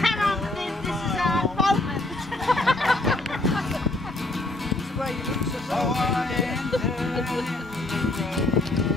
Hang on, this, this is our moment. You look so